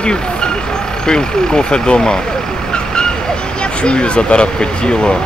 Сидів, пив кофе вдома, чую, затарахкотіло,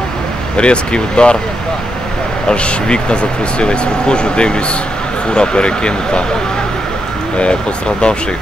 різкий удар, аж вікна затрусились, виходжу, дивлюсь, фура перекинута, е, пострадавших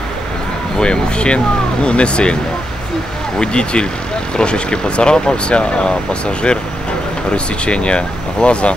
двоє мужчин, ну не сильно. Водитель трошечки поцарапався, а пасажир розсічення глаза.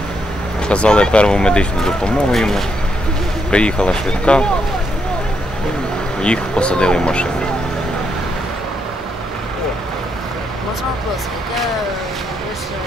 Вказали перву медичну допомогу йому. Приїхала швидка, їх посадили в машину. Можна вопрос? яке выше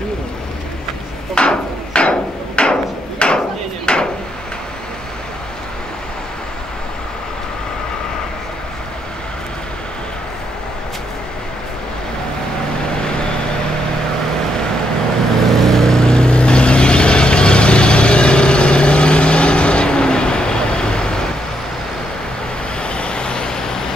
do them.